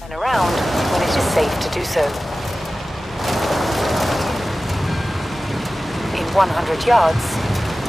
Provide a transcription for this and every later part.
Turn around when it is safe to do so. In 100 yards,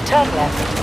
turn left.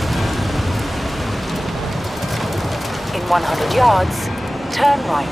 In 100 yards, turn right.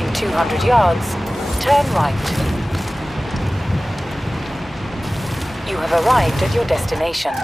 In 200 yards, turn right. You have arrived at your destination.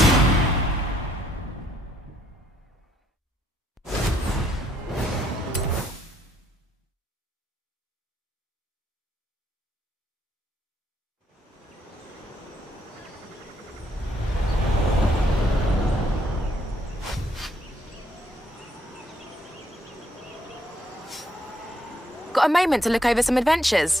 Got a moment to look over some adventures?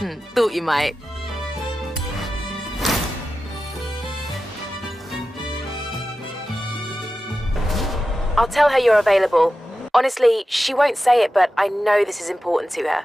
Hmm, thought you might. I'll tell her you're available. Honestly, she won't say it, but I know this is important to her.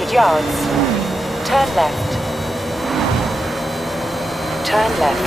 400 yards, turn left. Turn left.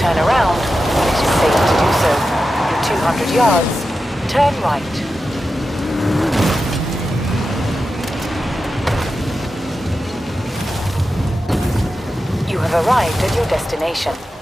Turn around it is safe to do so. In 200 yards, turn right. You have arrived at your destination.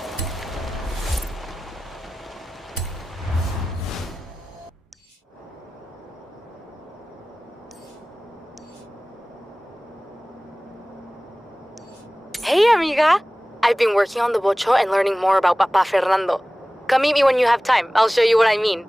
I've been working on the vocho and learning more about Papa Fernando. Come meet me when you have time. I'll show you what I mean.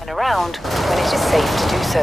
Turn around when it is safe to do so.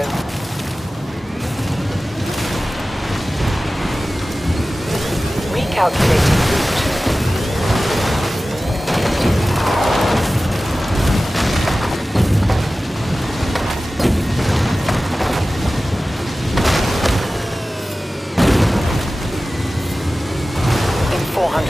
Recalculating route.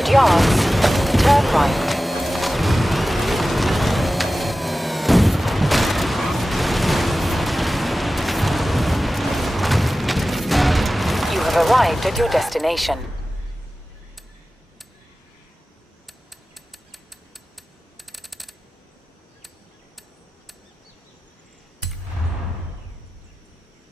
400 yards, turn right. You have arrived at your destination.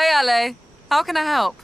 Hey, Ale. How can I help?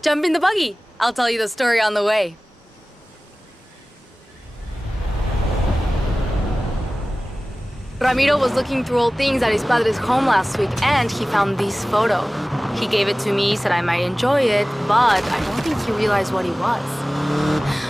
Jump in the buggy. I'll tell you the story on the way. Ramiro was looking through old things at his padre's home last week and he found this photo. He gave it to me, said I might enjoy it, but I don't think he realized what it was.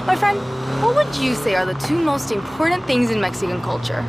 My friend, what would you say are the two most important things in Mexican culture?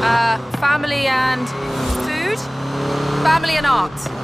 Uh, family and food? Family and art.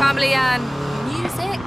Family and music?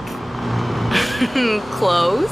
Close.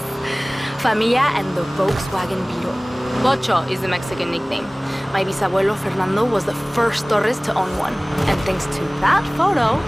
Familia and the Volkswagen Beetle. Vocho is the Mexican nickname. My bisabuelo Fernando was the first Torres to own one. And thanks to that photo,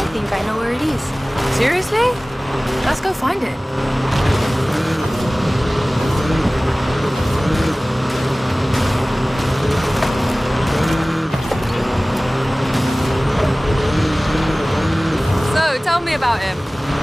I think I know where it is. Seriously? Let's go find it. Me about him.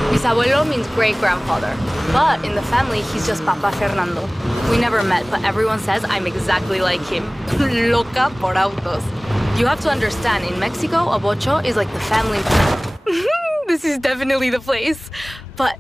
Bisabuelo means great grandfather. But in the family, he's just Papa Fernando. We never met, but everyone says I'm exactly like him. Loca por autos. You have to understand, in Mexico, a vocho is like the family. this is definitely the place. But,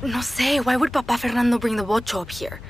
no sé, why would Papa Fernando bring the vocho up here?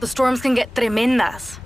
The storms can get tremendas.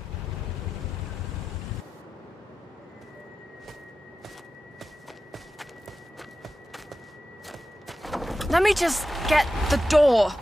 Let me just get the door.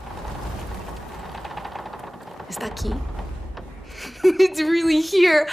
Is that key? it's really here.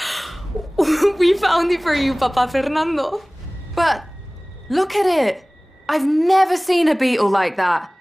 we found it for you, Papa Fernando. But look at it. I've never seen a beetle like that.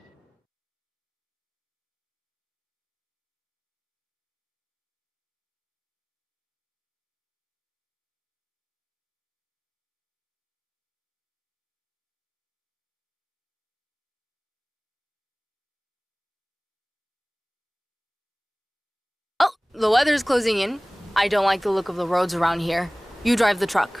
The weather's closing in. I don't like the look of the roads around here. You drive the truck.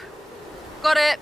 Got it.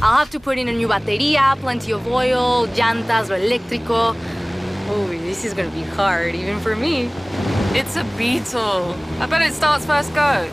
I'll have to put in a new bateria, plenty of oil, llantas, lo eléctrico. Oh, this is gonna be hard, even for me. It's a beetle. I bet it starts first go.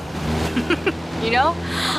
You know,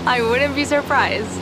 I wouldn't be surprised.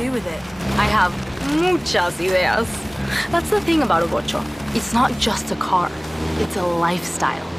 Do with it? I have muchas ideas. That's the thing about a vocho. It's not just a car, it's a lifestyle.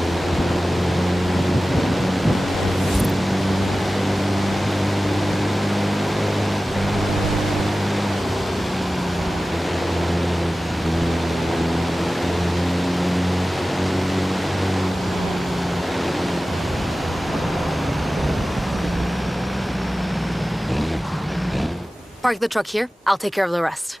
Park the truck here. I'll take care of the rest.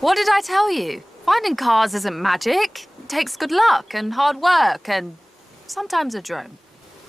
What did I tell you? Finding cars isn't magic. It takes good luck and hard work and sometimes a drone.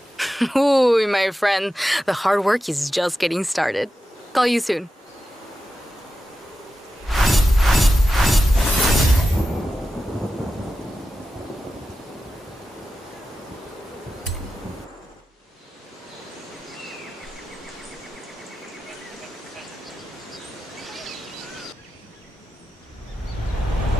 Ooh, my friend, the hard work is just getting started. Call you soon.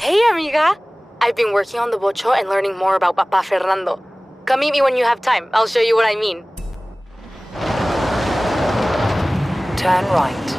Hey, amiga. I've been working on the vocho and learning more about Papa Fernando. Come meet me when you have time. I'll show you what I mean. Turn right.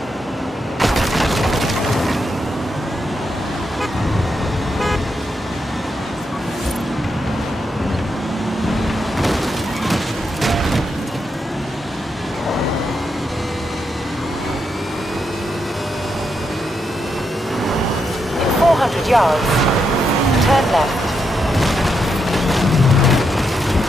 In 400 yards,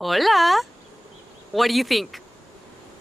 Hola! What do you think?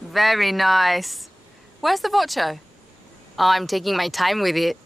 Very nice. Where's the vocho? Oh, I'm taking my time with it.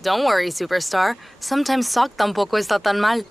Don't worry, superstar. Sometimes sock tampoco está tan mal.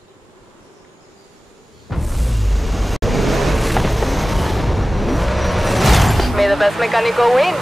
May the best mecánico win.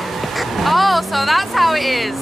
Oh, so that's how it is.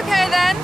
Okay then.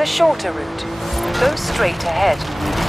A shorter route. Go straight ahead.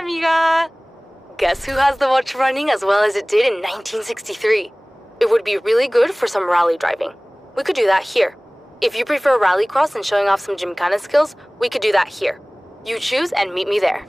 Amiga? Guess who has the watch running as well as it did in 1963? It would be really good for some rally driving. We could do that here. If you prefer rallycross and showing off some gymkhana skills, we could do that here. You choose and meet me there.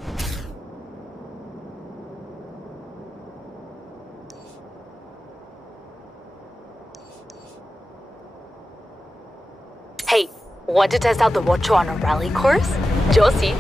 Hey, want to test out the Vocho on a rally course? Josie.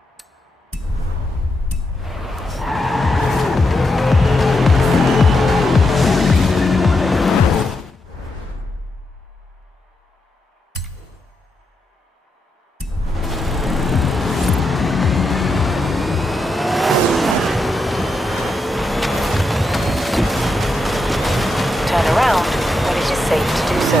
Safe to do so.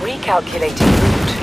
Recalculating route.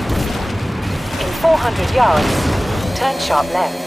In 400 yards, turn sharp left.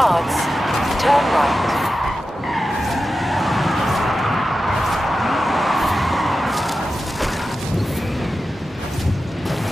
Yards, turn right.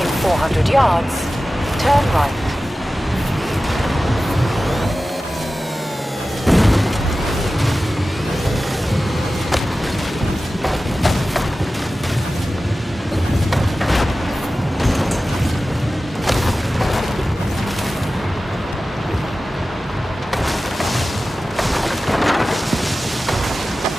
In 400 yards, turn right.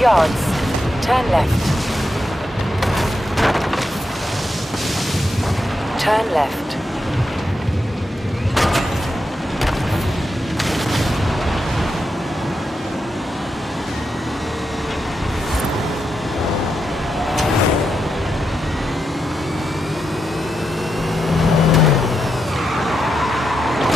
Yards, turn left. Turn left.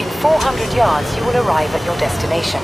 In 400 yards, you will arrive at your destination.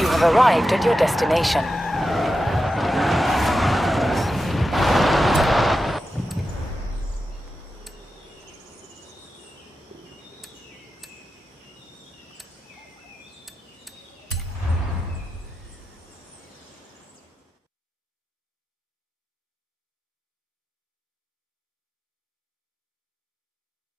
You have arrived at your destination.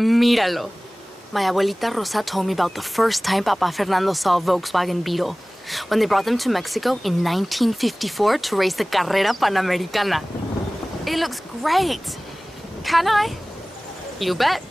Míralo. My abuelita Rosa told me about the first time Papa Fernando saw a Volkswagen Beetle when they brought them to Mexico in 1954 to race the Carrera Panamericana. It looks great. Can I? You bet.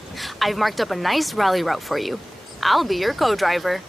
I've marked up a nice rally route for you. I'll be your co-driver.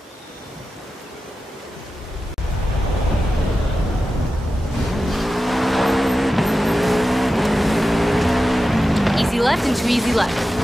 Easy left into easy left.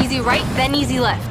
Easy right, then easy left.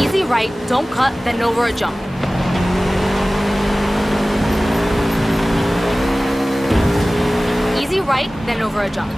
Easy right, don't cut, then over a jump. Easy right, then over a jump.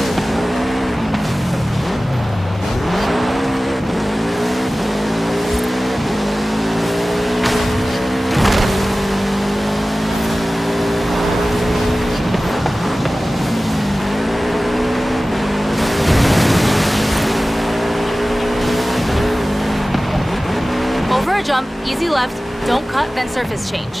Jump, easy left, don't cut, then surface change.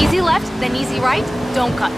Easy left, then easy right, don't cut.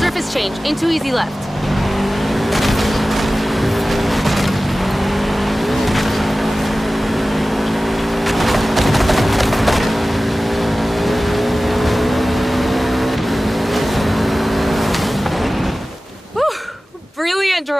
Surface change, into easy left.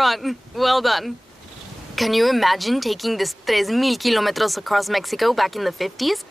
Brilliant run. Well done. Can you imagine taking this 3,000 kilometers across Mexico back in the 50s?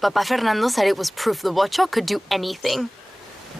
Papa Fernando said it was proof the Vocho could do anything.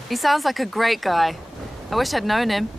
He sounds like a great guy. I wish I'd known him.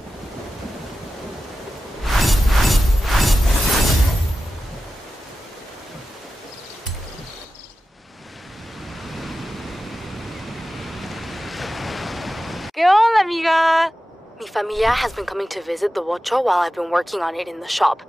¿Qué onda, amiga? Mi familia has been coming to visit the Vocho while I've been working on it in the shop.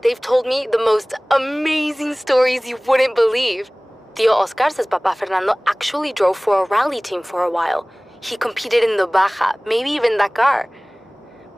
They've told me the most amazing stories you wouldn't believe. Tio Oscar says Papa Fernando actually drove for a rally team for a while. He competed in the Baja, maybe even Dakar.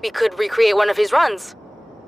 We could recreate one of his runs.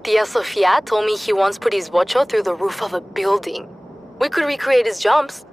Tia Sofia told me he once put his Vocho through the roof of a building. We could recreate his jumps.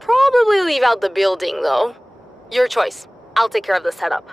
Probably leave out the building, though. Your choice. I'll take care of the setup.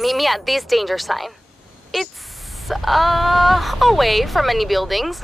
Meet me at this danger sign. It's, uh, away from any buildings.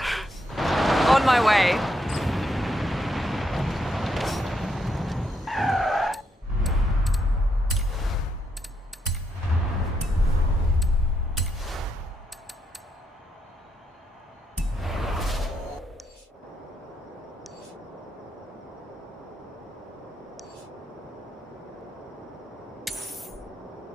On my way.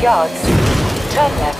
100 yards, turn left.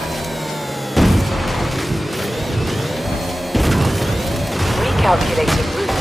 Recalculating route.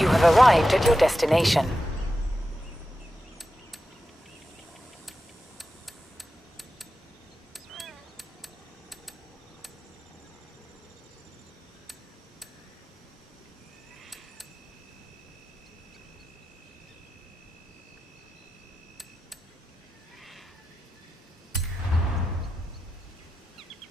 You have arrived at your destination.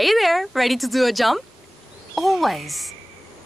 Hey there, ready to do a jump? Always.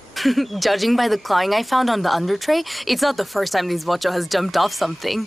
Judging by the clawing I found on the under tray, it's not the first time this Vocho has jumped off something.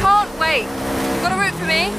Can't wait. Got a route for me?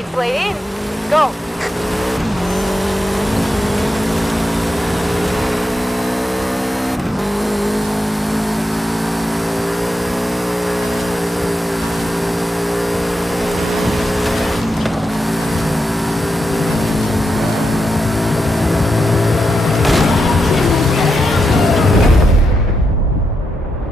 It's laid in. Go.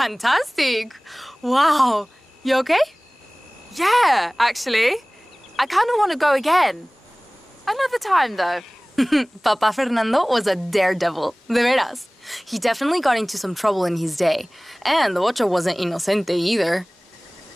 Fantastic. Wow. You okay? Yeah, actually. I kind of want to go again. Another time, though. Papa Fernando was a daredevil. De veras. He definitely got into some trouble in his day. And the Vocho wasn't inocente either.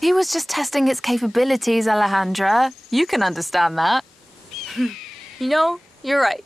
He was just testing its capabilities, Alejandra. You can understand that. You know, you're right.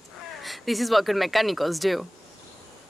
This is what good mechanicos do.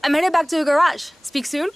I'm headed back to the garage. Speak soon.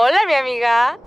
Hola, mi amiga.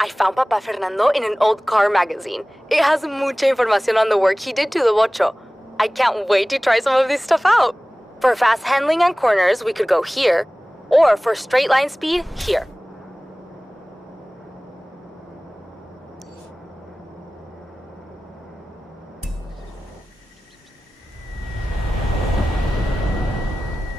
I found Papa Fernando in an old car magazine. It has mucha información on the work he did to the vocho. I can't wait to try some of this stuff out. For fast handling on corners, we could go here, or for straight line speed, here.